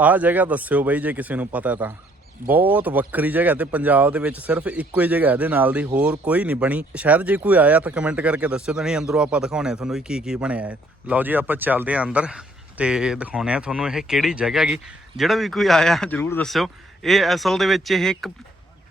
ਆਹ ਜਗ੍ਹਾ ਦੱਸਿਓ ਬਈ ਜੇ ਕਿਸੇ ਨੂੰ ਪਤਾ ਤਾਂ। ਬਹੁਤ ਵੱਖਰੀ ਜਗ੍ਹਾ ਤੇ ਪੰਜਾਬ ਦੇ ਵਿੱਚ ਸਿਰਫ ਇੱਕੋ ਹੀ ਜਗ੍ਹਾ ਇਹਦੇ ਨਾਲ ਦੀ ਹੋਰ ਕੋਈ ਨਹੀਂ ਬਣੀ। ਸ਼ਾਇਦ ਜੇ ਕੋਈ ਆਇਆ ਤਾਂ ਕਮੈਂਟ ਕਰਕੇ ਦੱਸਿਓ ਤਾਂ ਨਹੀਂ, ਅੰਦਰੋਂ ਆਪਾਂ ਦਿਖਾਉਣੇ ਆ ਤੁਹਾਨੂੰ ਵੀ ਕੀ ਕੀ ਬਣਿਆ ਹੈ। ਲਓ ਜੀ, ਆਪਾਂ ਚੱਲਦੇ ਆਂ ਅੰਦਰ ਤੇ ਦਿਖਾਉਣੇ ਆ ਤੁਹਾਨੂੰ ਇਹ ਕਿਹੜੀ ਜਗ੍ਹਾ ਹੈਗੀ। ਜਿਹੜਾ ਵੀ ਕੋਈ ਆਇਆ ਜਰੂਰ ਦੱਸਿਓ। ਇਹ ਅਸਲ ਦੇ ਵਿੱਚ ਇਹ ਇੱਕ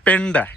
ਪਿੰਡ ਹੈ।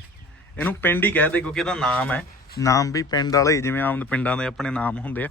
ਇਹਨੂੰ ਪਿੰਡ ਹੀ ਕਹਦੇ ਕਿਉਂਕਿ ਇਹਦਾ ਨਾਮ ਹੈ। ਨਾਮ ਵੀ ਪਿੰਡ ਵਾਲੇ ਜਿਵੇਂ ਆਮ ਪਿੰਡਾਂ ਦੇ ਆਪਣੇ ਨਾਮ ਹੁੰਦੇ ਆ।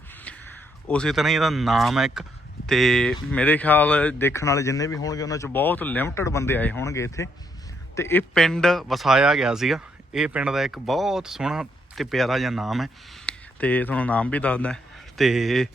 ਉਸੇ ਤਰ੍ਹਾਂ ਹੀ ਇਹਦਾ ਨਾਮ ਹੈ ਇੱਕ ਤੇ ਮੇਰੇ ਖਿਆਲ ਦੇਖਣ ਵਾਲੇ ਜਿੰਨੇ ਵੀ ਹੋਣਗੇ, ਉਹਨਾਂ 'ਚੋਂ ਬਹੁਤ ਲਿਮਟਿਡ ਬੰਦੇ ਆਏ ਹੋਣਗੇ ਇੱਥੇ। ਤੇ ਇਹ ਪਿੰਡ ਵਸਾਇਆ ਗਿਆ ਸੀਗਾ। ਇਹ ਪਿੰਡ ਦਾ ਇੱਕ ਬਹੁਤ ਸੋਹਣਾ ਤੇ ਪਿਆਰਾ ਜਿਹਾ ਨਾਮ ਹੈ। ਤੇ ਤੁਹਾਨੂੰ ਨਾਮ ਵੀ ਦੱਸਦਾ ਤੇ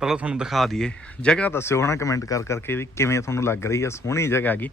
ਪਹਿਲਾਂ ਤੁਹਾਨੂੰ ਦਿਖਾ ਦਈਏ। ਜਗ੍ਹਾ ਦੱਸਿਓ ਹਨਾ ਕਮੈਂਟ ਕਰ ਕਰਕੇ ਵੀ ਕਿਵੇਂ ਤੁਹਾਨੂੰ ਲੱਗ ਰਹੀ ਆ। ਸੋਹਣੀ ਜਗ੍ਹਾ ਹੈਗੀ।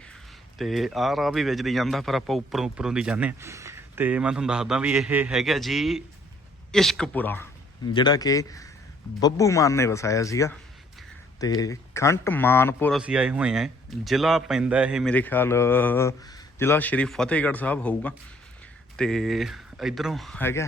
ਤੇ ਆਹ ਰਾਹ ਵੀ ਵਿੱਚ ਦੀ ਜਾਂਦਾ, ਪਰ ਆਪਾਂ ਉੱਪਰੋਂ ਉੱਪਰੋਂ ਦੀ ਜਾਂਦੇ ਆ ਤੇ ਮੈਂ ਤੁਹਾਨੂੰ ਦੱਸਦਾ ਵੀ ਇਹ ਹੈਗਾ ਜੀ ਇਸ਼ਕਪੁਰਾ, ਜਿਹੜਾ ਕਿ ਬੱਬੂ ਮਾਨ ਨੇ ਵਸਾਇਆ ਸੀਗਾ। ਤੇ ਖੰਟ ਮਾਨਪੁਰ ਅਸੀਂ ਆਏ ਹੋਏ ਆ ਜ਼ਿਲ੍ਹਾ ਪੈਂਦਾ ਇਹ ਮੇਰੇ ਖਿਆਲ, ਜ਼ਿਲ੍ਹਾ ਸ਼੍ਰੀ ਫਤਿਹਗੜ੍ਹ ਸਾਹਿਬ ਹੋਊਗਾ। ਤੇ ਇਧਰੋਂ ਹੈਗਾ,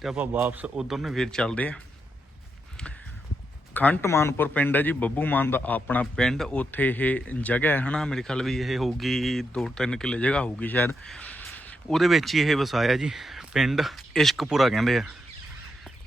ਤੇ ਆਪਾਂ ਵਾਪਸ ਉਧਰ ਨੂੰ ਫਿਰ ਚੱਲਦੇ ਆ ਖੰਟ ਮਾਨਪੁਰ ਪਿੰਡ ਹੈ ਜੀ, ਬੱਬੂ ਮਾਨ ਦਾ ਆਪਣਾ ਪਿੰਡ। ਉੱਥੇ ਇਹ ਜਗ੍ਹਾ ਹੈ ਹਨਾ, ਮੇਰੇ ਖਿਆਲ ਵੀ ਇਹ ਹੋਊਗੀ 2-3 ਕਿੱਲੇ ਜਗ੍ਹਾ ਹੋਊਗੀ ਸ਼ਾਇਦ। ਉਹਦੇ ਵਿੱਚ ਹੀ ਇਹ ਵਸਾਇਆ ਜੀ, ਪਿੰਡ ਇਸ਼ਕਪੁਰਾ ਕਹਿੰਦੇ ਆ।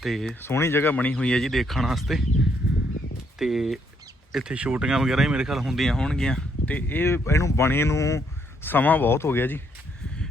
ਤੇ ਸੋਹਣੀ ਜਗ੍ਹਾ ਬਣੀ ਹੋਈ ਹੈ ਜੀ ਦੇਖਣ ਵਾਸਤੇ। ਤੇ ਇੱਥੇ ਸ਼ੂਟਿੰਗਾਂ ਵਗੈਰਾ ਹੀ ਮੇਰੇ ਖਿਆਲ ਹੁੰਦੀਆਂ ਹੋਣਗੀਆਂ। ਤੇ ਇਹ ਇਹਨੂੰ ਬਣੇ ਨੂੰ ਸਮਾਂ ਬਹੁਤ ਹੋ ਗਿਆ ਜੀ।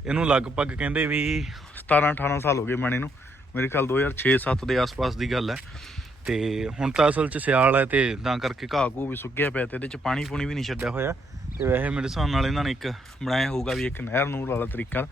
ਇਹਨੂੰ ਲਗਭਗ ਕਹਿੰਦੇ ਵੀ 17 18 ਸਾਲ ਹੋ ਗਏ ਬਣੇ ਨੂੰ। ਮੇਰੇ ਖਿਆਲ 2006-7 ਦੇ ਆਸ-ਪਾਸ ਦੀ ਗੱਲ ਹੈ। ਤੇ ਹੁਣ ਤਾਂ ਅਸਲ 'ਚ ਸਿਆਲ ਹੈ ਤੇ ਤਾਂ ਕਰਕੇ ਘਾਹ ਘੂ ਵੀ ਸੁੱਕਿਆ ਪਿਆ ਤੇ ਇਹਦੇ 'ਚ ਪਾਣੀ ਪੂਣੀ ਵੀ ਨਹੀਂ ਛੱਡਿਆ ਹੋਇਆ। ਤੇ ਵੈਸੇ ਮੇਰੇ ਹਿਸਾਬ ਨਾਲ ਇਹਨਾਂ ਨੇ ਇੱਕ ਬਣਾਇਆ ਹੋਊਗਾ ਵੀ ਇੱਕ ਨਹਿਰ ਨੂਰ ਵਾਲਾ ਤਰੀਕਾ।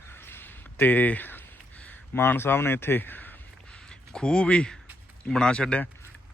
ਤੇ ਮਾਨ ਸਾਹਿਬ ਨੇ ਇੱਥੇ ਖੂਹ ਵੀ ਬਣਾ ਛੱਡਿਆ,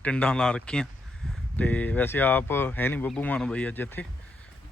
ਟਿੰਡਾਂ ਲਾ ਰੱਖੀਆਂ। ਤੇ ਵੈਸੇ ਆਪ ਹੈ ਨਹੀਂ ਬੱਬੂ ਮਾਨ ਬਈ ਅੱਜ ਇੱਥੇ।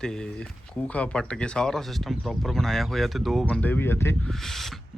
ਤੇ ਖੂਹ ਖਾ ਪੱਟ ਕੇ ਸਾਰਾ ਸਿਸਟਮ ਪ੍ਰੋਪਰ ਬਣਾਇਆ ਹੋਇਆ ਤੇ ਦੋ ਬੰਦੇ ਵੀ ਇੱਥੇ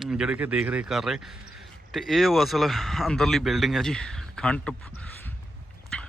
ਜਿਹੜੇ ਕਿ ਦੇਖ ਰੇਖ ਕਰ ਰਹੇ। ਤੇ ਇਹ ਉਹ ਅਸਲ ਅੰਦਰਲੀ ਬਿਲਡਿੰਗ ਹੈ ਜੀ, ਖੰਟ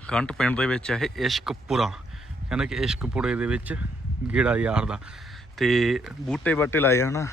ਖੰਟ ਪਿੰਡ ਦੇ ਵਿੱਚ ਹੈ ਇਹ ਇਸ਼ਕਪੁਰਾ। ਕਹਿੰਦੇ ਕਿ ਇਸ਼ਕਪੁਰੇ ਦੇ ਵਿੱਚ ਗੇੜਾ ਯਾਰ ਦਾ। ਤੇ ਬੂਟੇ ਬਾਟੇ ਲਾਏ ਆ ਹਨਾ,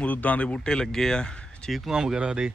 ਮਰੂਦਾਂ ਦੇ ਬੂਟੇ ਲੱਗੇ ਆ, ਚੀਕੂਆਂ ਵਗੈਰਾ ਦੇ।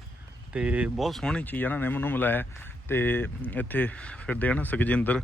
ਤੇ ਬਹੁਤ ਸੋਹਣੀ ਚੀਜ਼ ਆ ਨਾ, ਨਿੰਮ ਨੂੰ ਮਿਲਾਇਆ। ਤੇ ਇੱਥੇ ਫਿਰਦੇ ਆ ਨਾ ਸੁਖਜਿੰਦਰ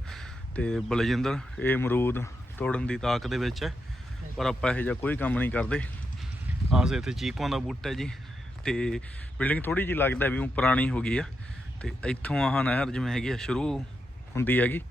ਤੇ ਬਲਜਿੰਦਰ, ਇਹ ਅਮਰੂਦ ਤੋੜਨ ਦੀ ਤਾਕ ਦੇ ਵਿੱਚ ਹੈ, ਪਰ ਆਪਾਂ ਇਹੋ ਜਿਹਾ ਕੋਈ ਕੰਮ ਨਹੀਂ ਕਰਦੇ। ਆਸ ਇੱਥੇ ਚੀਕੂਆਂ ਦਾ ਬੂਟਾ ਹੈ ਜੀ, ਤੇ ਬਿਲਡਿੰਗ ਥੋੜੀ ਜਿਹੀ ਲੱਗਦਾ ਵੀ ਉਹ ਪੁਰਾਣੀ ਹੋ ਗਈ ਆ, ਤੇ ਇੱਥੋਂ ਆਹ ਨਹਿਰ ਜਿਵੇਂ ਹੈਗੀ ਆ ਸ਼ੁਰੂ ਹੁੰਦੀ ਹੈਗੀ,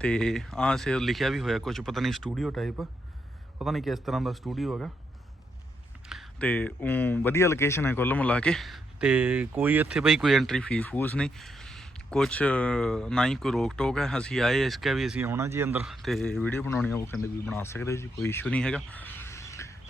ਤੇ ਆਹ ਸੇ ਲਿਖਿਆ ਵੀ ਹੋਇਆ ਕੁਝ ਪਤਾ ਨਹੀਂ ਸਟੂਡੀਓ ਟਾਈਪ ਪਤਾ ਨਹੀਂ ਕਿਸ ਤਰ੍ਹਾਂ ਦਾ ਸਟੂਡੀਓ ਹੈਗਾ। ਤੇ ਉਹ ਵਧੀਆ ਲੋਕੇਸ਼ਨ ਹੈ ਕੁੱਲ ਮਿਲਾ ਕੇ, ਤੇ ਕੋਈ ਇੱਥੇ ਬਈ ਕੋਈ ਐਂਟਰੀ ਫੀਸ ਫੂਸ ਨਹੀਂ। ਕੁਝ ਨਾ ਹੀ ਕੋਈ ਰੋਕ ਟੋਕ ਹੈ। ਅਸੀਂ ਆਏ, ਇਸ ਕਾ ਵੀ ਅਸੀਂ ਆਉਣਾ ਜੀ ਅੰਦਰ ਤੇ ਵੀਡੀਓ ਬਣਾਉਣੀ ਆ। ਉਹ ਕਹਿੰਦੇ ਵੀ ਬਣਾ ਸਕਦੇ ਜੀ, ਕੋਈ ਇਸ਼ੂ ਨਹੀਂ ਹੈਗਾ।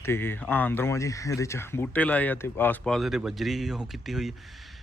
ਤੇ ਆ ਅੰਦਰੋਂ ਆ ਜੀ, ਇਹਦੇ ਚ ਬੂਟੇ ਲਾਏ ਆ ਤੇ ਆਸ-ਪਾਸ ਇਹਦੇ ਬੱਜਰੀ ਉਹ ਕੀਤੀ ਹੋਈ ਹੈ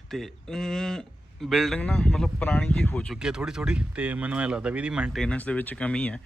ਤੇ ਉਹ ਬਿਲਡਿੰਗ ਨਾ ਮਤਲਬ ਪੁਰਾਣੀ ਜੀ ਹੋ ਚੁੱਕੀ ਹੈ ਥੋੜੀ ਥੋੜੀ ਤੇ ਮੈਨੂੰ ਐ ਲੱਗਦਾ ਵੀ ਇਹਦੀ ਮੇਨਟੇਨੈਂਸ ਦੇ ਵਿੱਚ ਕਮੀ ਹੈ।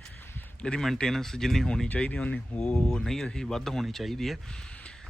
ਇਹਦੀ ਮੇਨਟੇਨੈਂਸ ਜਿੰਨੀ ਹੋਣੀ ਚਾਹੀਦੀ ਉਹਨੇ ਹੋ ਨਹੀਂ ਰਹੀ, ਵੱਧ ਹੋਣੀ ਚਾਹੀਦੀ ਹੈ।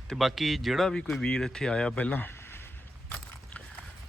ਤੇ ਬਾਕੀ ਜਿਹੜਾ ਵੀ ਕੋਈ ਵੀਰ ਇੱਥੇ ਆਇਆ ਪਹਿਲਾਂ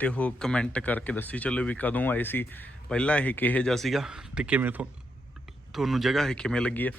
ਤੇ ਉਹ ਕਮੈਂਟ ਕਰਕੇ ਦੱਸੀ, ਚੱਲੋ ਵੀ ਕਦੋਂ ਆਏ ਸੀ? ਪਹਿਲਾਂ ਇਹ ਕਿਹੋ ਜਿਹਾ ਸੀਗਾ ਤੇ ਕਿਵੇਂ ਤੁਹਾਨੂੰ ਜਗ੍ਹਾ ਇਹ ਕਿਵੇਂ ਲੱਗੀ ਹੈ?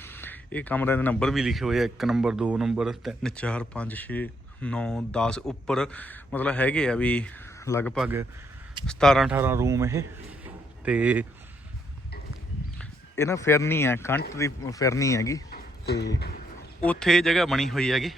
ਇਹ ਕਮਰੇ ਦੇ ਨੰਬਰ ਵੀ ਲਿਖੇ ਹੋਏ ਆ 1 ਨੰਬਰ 2 ਨੰਬਰ 3 4 5 6 9 10 ਉੱਪਰ। ਮਤਲਬ ਹੈਗੇ ਆ ਵੀ ਲਗਭਗ 17 18 ਰੂਮ ਇਹ। ਤੇ ਇਹ ਨਾ ਫਿਰਨੀ ਹੈ ਕੰਟ ਦੀ ਫਿਰਨੀ ਹੈਗੀ ਤੇ ਉੱਥੇ ਇਹ ਜਗ੍ਹਾ ਬਣੀ ਹੋਈ ਹੈਗੀ।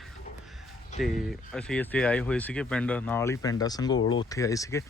ਤੇ ਅਸੀਂ ਇੱਥੇ ਆਏ ਹੋਏ ਸੀਗੇ ਪਿੰਡ, ਨਾਲ ਹੀ ਪਿੰਡ ਆ ਸੰਘੋਲ, ਉੱਥੇ ਆਏ ਸੀਗੇ।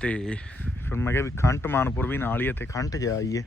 ਤੇ ਫਿਰ ਮੈਂ ਕਿਹਾ ਵੀ ਖੰਟ ਮਾਨਪੁਰ ਵੀ ਨਾਲ ਹੀ ਇੱਥੇ ਖੰਟ ਜਾ ਆਈਏ।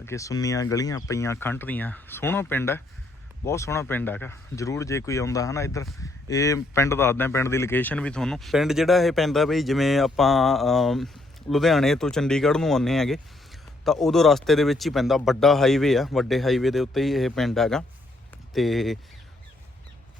ਅੱਗੇ ਸੁੰਨੀਆਂ ਗਲੀਆਂ ਪਈਆਂ, ਖੰਟ ਦੀਆਂ। ਸੋਹਣਾ ਪਿੰਡ ਹੈ ਬਹੁਤ ਸੋਹਣਾ ਪਿੰਡ ਹੈਗਾ। ਜਰੂਰ ਜੇ ਕੋਈ ਆਉਂਦਾ ਹਨਾ ਇੱਧਰ, ਇਹ ਪਿੰਡ ਦੱਸਦਾ ਪਿੰਡ ਦੀ ਲੋਕੇਸ਼ਨ ਵੀ ਤੁਹਾਨੂੰ। ਪਿੰਡ ਜਿਹੜਾ ਇਹ ਪੈਂਦਾ ਬਈ, ਜਿਵੇਂ ਆਪਾਂ ਲੁਧਿਆਣੇ ਤੋਂ ਚੰਡੀਗੜ੍ਹ ਨੂੰ ਆਉਂਦੇ ਹੈਗੇ, ਤਾਂ ਉਦੋਂ ਰਸਤੇ ਦੇ ਵਿੱਚ ਹੀ ਪੈਂਦਾ ਵੱਡਾ ਹਾਈਵੇ ਆ। ਵੱਡੇ ਹਾਈਵੇ ਦੇ ਉੱਤੇ ਹੀ ਇਹ ਪਿੰਡ ਹੈਗਾ। ਤੇ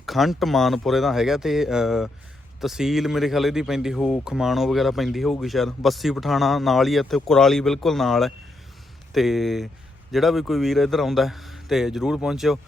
ਖੰਟ ਮਾਨਪੁਰੇ ਦਾ ਹੈਗਾ ਤੇ ਤਹਿਸੀਲ ਮੇਰੇ ਖਿਆਲ ਇਹਦੀ ਪੈਂਦੀ ਹੋ ਖਮਾਣੋ ਵਗੈਰਾ ਪੈਂਦੀ ਹੋਊਗੀ ਸ਼ਾਇਦ। ਬੱਸੀ ਪਠਾਣਾ ਨਾਲ ਹੀ ਇੱਥੇ ਕੁਰਾਲੀ ਬਿਲਕੁਲ ਨਾਲ ਹੈ। ਤੇ ਜਿਹੜਾ ਵੀ ਕੋਈ ਵੀਰ ਇੱਧਰ ਆਉਂਦਾ ਤੇ ਜਰੂਰ ਪਹੁੰਚਿਓ।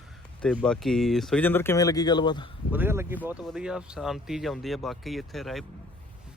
ਤੇ ਬਾਕੀ ਸੁਖਜਿੰਦਰ ਕਿਵੇਂ ਲੱਗੀ ਗੱਲਬਾਤ? ਵਧੀਆ ਲੱਗੀ ਬਹੁਤ ਵਧੀਆ। ਸ਼ਾਂਤੀ ਜਿਹੀ ਆਉਂਦੀ ਹੈ ਬਾਕੀ ਇੱਥੇ ਰਹਿ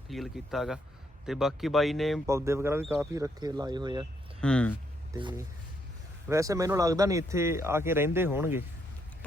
ਫੀਲ ਕੀਤਾਗਾ ਤੇ ਬਾਕੀ ਬਾਈ ਨੇ ਪੌਦੇ ਵਗੈਰਾ ਵੀ ਕਾਫੀ ਰੱਖੇ ਲਾਏ ਹੋਏ ਆ। ਹੂੰ। ਤੇ ਵੈਸੇ ਮੈਨੂੰ ਲੱਗਦਾ ਨਹੀਂ ਇੱਥੇ ਆ ਕੇ ਰਹਿੰਦੇ ਹੋਣਗੇ।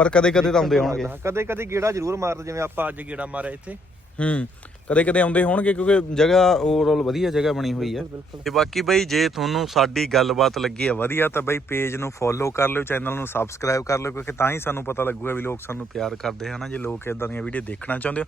ਪਰ ਕਦੇ ਕਦੇ ਤਾਂ ਆਉਂਦੇ ਹੋਣਗੇ। ਕਦੇ ਕਦੇ ਗੇੜਾ ਜ਼ਰੂਰ ਮਾਰਦੇ ਜਿਵੇਂ ਆਪਾਂ ਅੱਜ ਗੇੜਾ ਮਾਰਿਆ ਇੱਥੇ। ਹੂੰ ਕਦੇ ਕਦੇ ਆਉਂਦੇ ਹੋਣਗੇ ਕਿਉਂਕਿ ਜਗ੍ਹਾ ਓਵਰਆਲ ਵਧੀਆ ਜਗ੍ਹਾ ਬਣੀ ਹੋਈ ਆ। ਤੇ ਬਾਕੀ ਬਈ ਜੇ ਤੁਹਾਨੂੰ ਸਾਡੀ ਗੱਲਬਾਤ ਲੱਗੀ ਆ ਵਧੀਆ ਤਾਂ ਬਈ ਪੇਜ ਨੂੰ ਫੋਲੋ ਕਰ ਲਿਓ ਚੈਨਲ ਨੂੰ ਸਬਸਕ੍ਰਾਈਬ ਕਰ ਲਿਓ ਕਿਉਂਕਿ ਤਾਂ ਹੀ ਸਾਨੂੰ ਪਤਾ ਲੱਗੂਗਾ ਵੀ ਲੋਕ ਸਾਨੂੰ ਪਿਆਰ ਕਰਦੇ ਹਨਾ ਜੇ ਲੋਕ ਇਦਾਂ ਦੀਆਂ ਵੀਡੀਓ ਦੇਖਣਾ ਚਾਹੁੰਦੇ ਹੋ।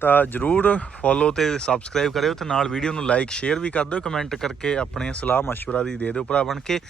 ਤਾਂ ਜਰੂਰ ਫੋਲੋ ਤੇ ਸਬਸਕ੍ਰਾਈਬ ਕਰਿਓ ਤੇ ਨਾਲ ਵੀਡੀਓ ਨੂੰ ਲਾਈਕ ਸ਼ੇਅਰ ਵੀ ਕਰ ਦਿਓ ਕਮੈਂਟ ਕਰਕੇ ਆਪਣੇ ਸਲਾਹ ਮਸ਼ਵਰਾ ਵੀ ਦੇ ਦਿਓ ਭਰਾ ਬਣ ਕੇ।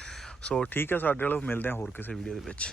ਸੋ ਠੀਕ ਹੈ ਸਾਡੇ ਵੱਲੋਂ ਮਿਲਦੇ ਹਾਂ ਹੋਰ ਕਿਸੇ ਵੀਡੀਓ ਦੇ ਵਿੱਚ।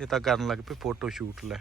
ਇਹ ਤਾਂ ਕਰਨ ਲੱਗ ਪਏ ਫੋਟੋ ਸ਼ੂਟ ਲੈ।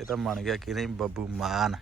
ਇਹ ਤਾਂ ਮੰਨ ਗਿਆ ਕਿ ਨਹੀਂ, ਬੱਬੂ ਮਾਨ।